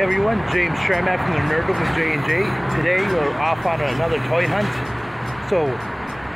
Hey everyone, James Scharmach from the Nerd with J&J. Today we're off on another toy hunt. So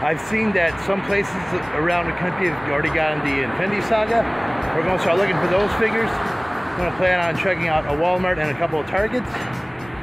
I've seen that some places around the country have already gotten the Infinity Saga. We're going to start looking for those figures. I'm going to plan on checking out a Walmart and a couple of Targets.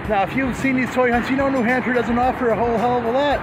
Now if you've seen these toy hunts, you know New Hampshire doesn't offer a whole hell of a lot.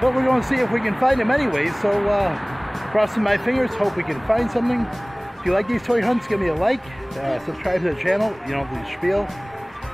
But we're going to see if we can find them anyways. So uh, crossing my fingers, hope we can find something. If you like these toy hunts, give me a like, uh, subscribe to the channel, you know, the spiel.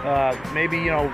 Uh, maybe, you know,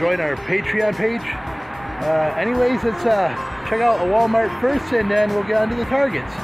join our Patreon page. Uh, anyways, let's uh, check out a Walmart first and then we'll get on to the Targets.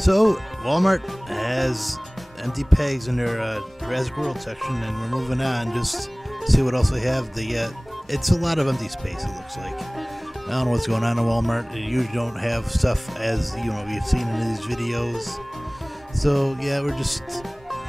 So, Walmart has empty pegs in their uh, Jurassic World section, and we're moving on just see what else they have. The uh, It's a lot of empty space, it looks like. I don't know what's going on in Walmart. They usually don't have stuff as, you know, we've seen in these videos. So yeah, we're just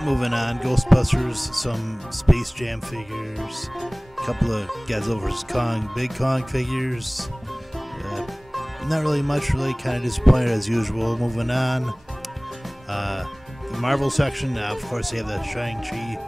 moving on. Ghostbusters, some Space Jam figures, a couple of Godzilla vs Kong, Big Kong figures. Uh, not really much, really kind of disappointed as usual. Moving on. Uh, the Marvel section, uh, of course, they have the Shang-Chi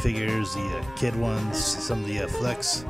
figures, the uh, kid ones, some of the uh, Flex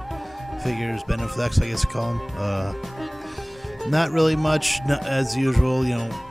figures, Bend and Flex, I guess you call them. Uh, not really much, as usual, you know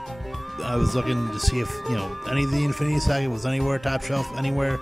I was looking to see if you know any of the Infinity Saga was anywhere top shelf anywhere.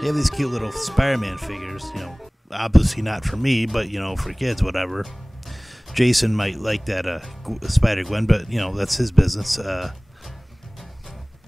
They have these cute little Spider-Man figures. You know, obviously not for me, but you know for kids, whatever. Jason might like that uh, Spider Gwen, but you know that's his business. Uh,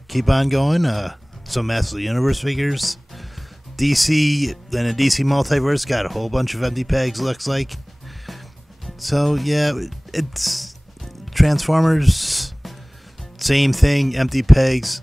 keep on going. Uh, some Master of the Universe figures. DC, then a DC multiverse got a whole bunch of empty pegs. Looks like. So yeah, it's Transformers same thing, empty pegs.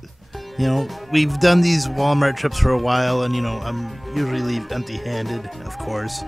You know, we've done these Walmart trips for a while, and you know, I'm usually leave empty-handed, of course.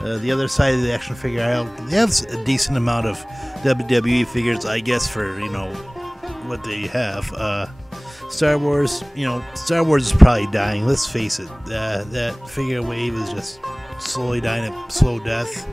Uh, the other side of the action figure aisle, they have a decent amount of WWE figures, I guess, for you know what they have. Uh, Star Wars, you know, Star Wars is probably dying. Let's face it, uh, that figure wave is just slowly dying a slow death.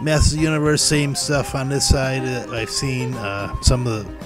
Master Universe, same stuff on this side. I've seen uh, some of the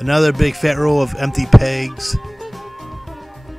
Another big fat row of empty pegs.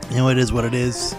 You know, it is what it is.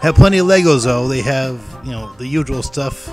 Have plenty of Legos though. They have, you know, the usual stuff.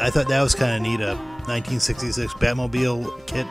I thought that was kind of neat. A 1966 Batmobile kit.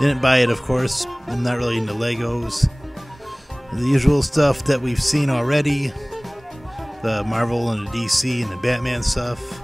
Didn't buy it, of course. I'm not really into Legos. The usual stuff that we've seen already. The Marvel and the DC and the Batman stuff.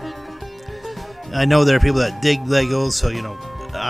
I know there are people that dig Legos, so you know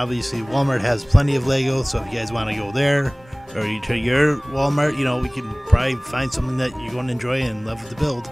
obviously Walmart has plenty of Lego, so if you guys want to go there or you to your Walmart, you know, we can probably find something that you're going to enjoy and love the build.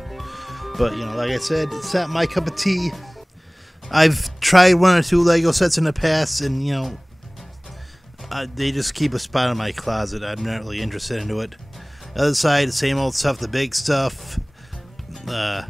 But, you know, like I said, it's not my cup of tea. I've tried one or two Lego sets in the past, and, you know, uh, they just keep a spot in my closet. I'm not really interested into it. The other side, same old stuff, the big stuff. Uh,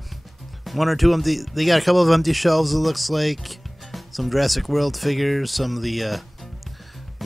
one or two empty. They got a couple of empty shelves. It looks like some Jurassic World figures, some of the uh,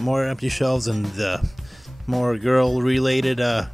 more empty shelves, and the more girl-related uh,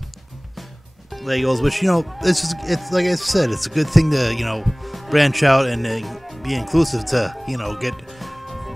Legos. Which you know, it's just, it's like I said, it's a good thing to you know branch out and uh, be inclusive to you know get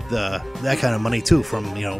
the that kind of money too from you know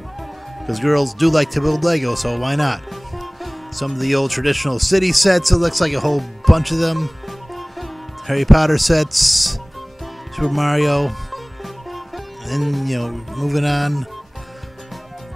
because girls do like to build Lego, so why not? Some of the old traditional city sets. It looks like a whole bunch of them. Harry Potter sets, Super Mario, and you know, moving on.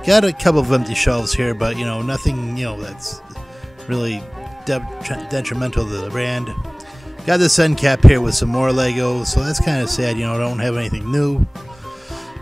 Got a couple of empty shelves here, but you know, nothing you know that's really de- detrimental to the brand. Got this end cap here with some more Legos, so that's kind of sad. You know, don't have anything new.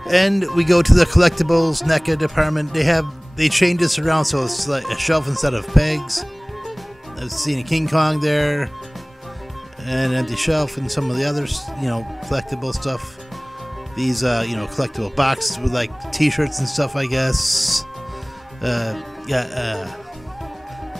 And we go to the collectibles NECA department. They have they changed this around so it's like a shelf instead of pegs. I've seen a King Kong there, and an empty shelf, and some of the others, you know, collectible stuff these uh, you know collectible boxes with like T-shirts and stuff. I guess. Uh, yeah. Uh,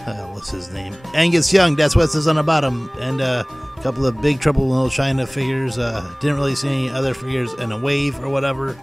uh, what's his name? Angus Young. That's what says on the bottom. And uh, a couple of Big Trouble in Little China figures. Uh, didn't really see any other figures in a wave or whatever.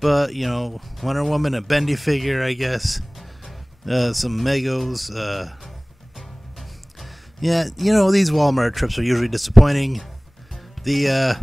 But you know, Wonder Woman, a bendy figure, I guess. Uh, some Megos. Uh, yeah, you know these Walmart trips are usually disappointing. The uh,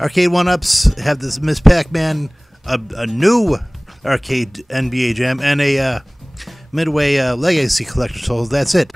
Arcade One Ups have this Miss Pac Man, a, a, new arcade NBA Jam, and a uh, Midway uh, Legacy Collector. So that's it.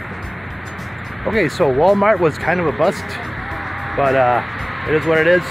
Okay, so Walmart was kind of a bust, but uh, it is what it is.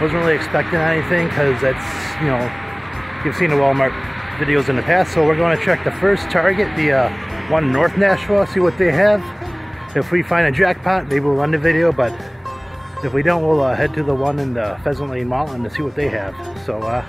Wasn't really expecting anything because that's, you know, you've seen the Walmart videos in the past. So we're going to check the first Target, the uh, one North Nashua, see what they have. If we find a jackpot, maybe we'll run the video, but if we don't, we'll uh, head to the one in the Pheasant Lane Mall and to see what they have. So uh,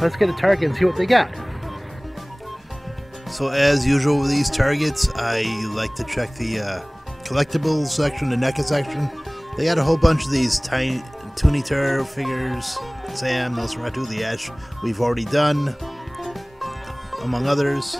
let's get a Target and see what they got. So as usual with these targets, I like to check the uh, collectibles section, the NECA section. They got a whole bunch of these tiny Terror figures, Sam, Nosferatu, the Ash we've already done, among others.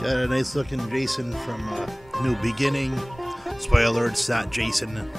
Got a nice looking Jason from uh, New Beginning. Spoiler, it's not Jason.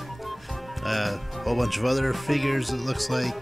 A uh, whole bunch of other figures, it looks like.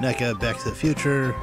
NECA, Back to the Future.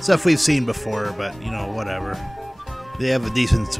Stuff we've seen before, but you know, whatever they have a decent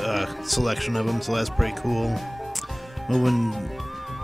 uh, selection of them, so that's pretty cool. Moving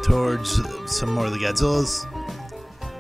towards some more of the Godzillas,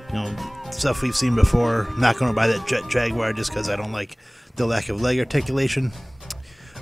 you know, stuff we've seen before. Not going to buy that Jet Jaguar just because I don't like the lack of leg articulation.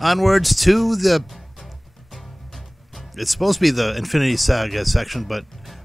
Onwards to the. It's supposed to be the Infinity Saga section, but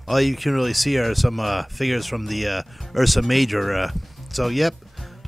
all you can really see are some uh, figures from the uh, Ursa Major. Uh, so, yep,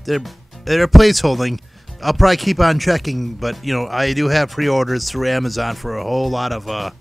they're they're placeholding I'll probably keep on checking, but you know, I do have pre-orders through Amazon for a whole lot of uh,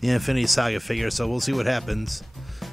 the Infinity Saga figures, so we'll see what happens.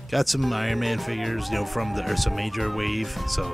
Got some Iron Man figures, you know, from the Ursa Major wave. So,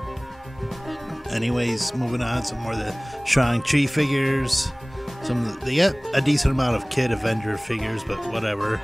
anyways, moving on, some more of the Shang-Chi figures. Some the, they a decent amount of Kid Avenger figures, but whatever.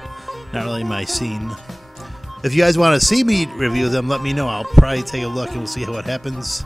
Not really my scene. If you guys want to see me review them, let me know. I'll probably take a look and we'll see how what happens.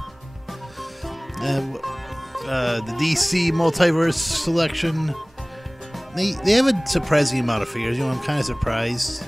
Uh, uh, the DC Multiverse selection. They they have a surprising amount of figures. You know, I'm kind of surprised.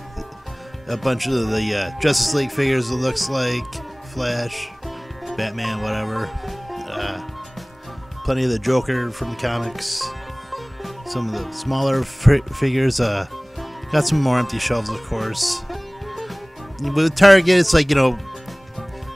A bunch of the uh, Justice League figures. It looks like Flash, Batman, whatever. Uh, plenty of the Joker from the comics. Some of the smaller figures. Uh, got some more empty shelves, of course. With Target, it's like you know,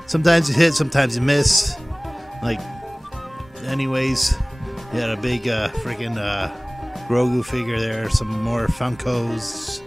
sometimes you hit, sometimes you miss. Like anyways, you had a big uh, freaking uh, Grogu figure there, some more Funkos,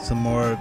some more.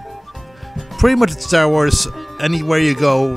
Pretty much Star Wars. Anywhere you go,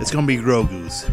it's gonna be Grogu's.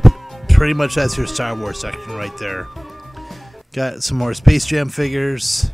Pretty much that's your Star Wars section right there. Got some more Space Jam figures.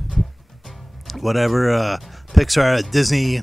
Whatever. Uh, Pixar, at Disney.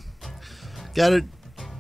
Got a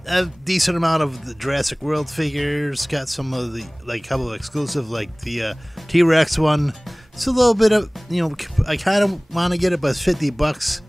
a decent amount of the Jurassic World figures. Got some of the like couple of exclusive, like the uh, T Rex one. It's a little bit of you know I kind of want to get it, but it's fifty bucks.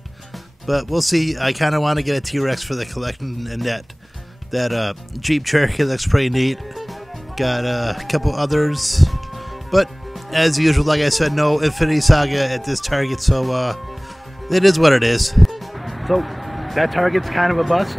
But we'll see. I kind of want to get a T Rex for the collection, and that that uh, Jeep Cherokee looks pretty neat. Got uh, a couple others, but as usual, like I said, no Infinity Saga at this Target, so uh, it is what it is. So that Target's kind of a bust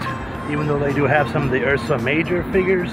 even though they do have some of the Ursa Major figures.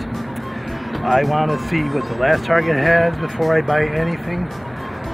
I want to see what the last Target has before I buy anything.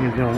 You know,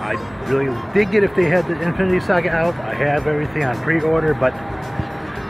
I really dig it if they had the Infinity Saga out. I have everything on pre-order, but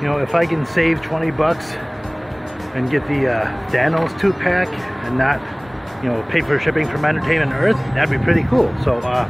you know, if I can save 20 bucks and get the uh, Thanos 2-pack and not, you know, pay for shipping from Entertainment Earth, that'd be pretty cool. So, uh,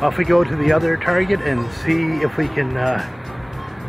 off we go to the other Target and see if we can uh,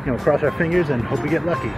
you know, cross our fingers and hope we get lucky.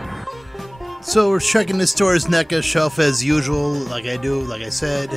So we're checking the store's NECA shelf as usual, like I do, like I said.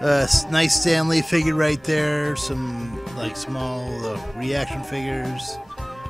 Uh, nice Stanley figure right there. Some like small uh, reaction figures.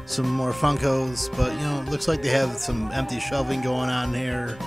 Some more Funkos, but you know, looks like they have some empty shelving going on here.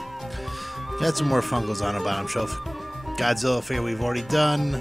Got some more Funkos on the bottom shelf. Godzilla figure we've already done.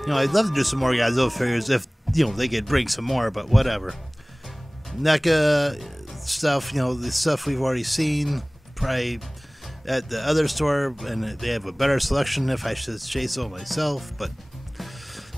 You know, I'd love to do some more Godzilla figures if you know they could bring some more, but whatever. NECA stuff, you know, the stuff we've already seen, probably at the other store, and they have a better selection if I should say so myself. But,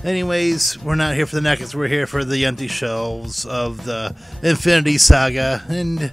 anyways, we're not here for the NECAs, we're here for the empty shelves of the Infinity Saga. And,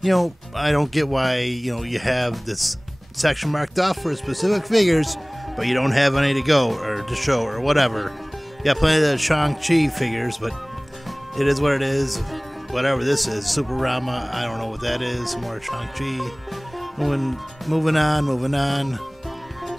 you know, I don't get why, you know, you have this section marked off for specific figures, but you don't have any to go or to show or whatever. You got plenty of the Shang-Chi figures, but it is what it is whatever this is, Superama. I don't know what that is. More Shang-Chi. Moving, moving on, moving on.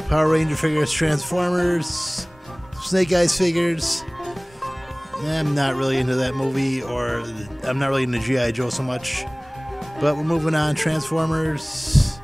Power Ranger figures, Transformers, Snake Eyes figures. I'm not really into that movie, or I'm not really into G.I. Joe so much. But we're moving on. Transformers,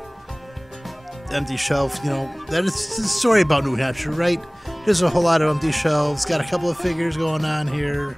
empty shelf. You know, that is a story about New Hampshire, right? There's a whole lot of empty shelves. Got a couple of figures going on here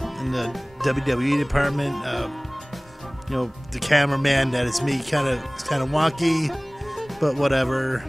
And the WWE department. Uh, you know, the cameraman that is me, kind of, it's kind of wonky, but whatever.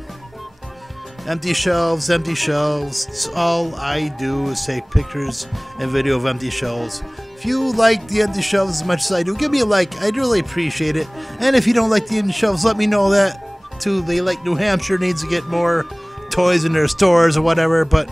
Empty shelves, empty shelves. It's all I do is take pictures and video of empty shelves. If you like the empty shelves as much as I do, give me a like. I'd really appreciate it. And if you don't like the empty shelves, let me know that too. They like New Hampshire needs to get more toys in their stores or whatever, but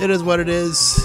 it is what it is.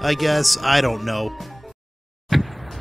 I guess. I don't know.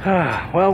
Ah, well,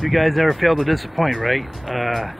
you guys never fail to disappoint, right? Uh,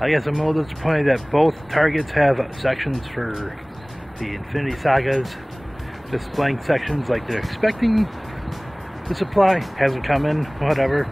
I guess I'm a little disappointed that both targets have sections for the Infinity Sagas, just blank sections like they're expecting the supply hasn't come in, whatever.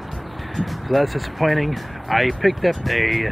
So that's disappointing. I picked up a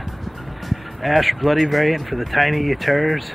Ash Bloody variant for the Tiny Terrors.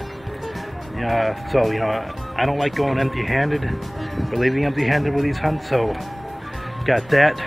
Uh, so, you know, I don't like going empty-handed or leaving empty-handed with these hunts, so got that.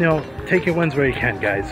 You know, take your wins where you can, guys.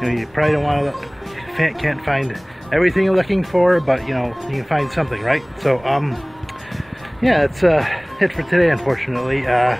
You know, you probably don't want to, can't find everything you're looking for, but you know, you can find something, right? So, um, yeah, that's uh, it for today, unfortunately. Uh,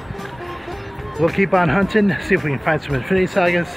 we'll keep on hunting, see if we can find some Infinity Sagas.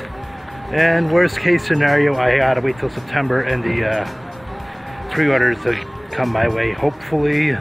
And worst case scenario, I gotta wait till September and the uh, pre-orders to come my way. Hopefully,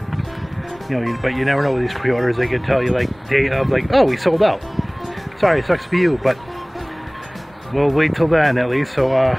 you know, but you never know with these pre-orders. They could tell you like day of, like, oh, we sold out. Sorry, sucks for you, but we'll wait till then at least. So uh,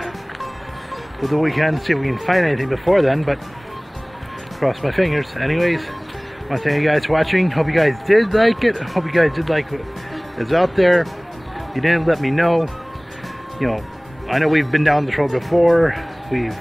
we'll do what we can, see if we can find anything before then. But cross my fingers. Anyways, I want to thank you guys for watching. Hope you guys did like it. Hope you guys did like what is out there. If You didn't let me know. You know, I know we've been down the road before. We've,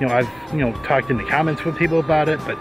you know, I've you know talked in the comments with people about it, but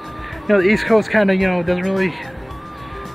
know, the East Coast kind of you know doesn't really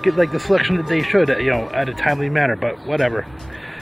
get like the selection that they should, you know, at a timely manner. But whatever.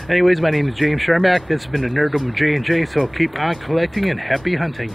Anyways, my name is James Scharmach. This has been the Nerd Room of J&J, so keep on collecting and happy hunting.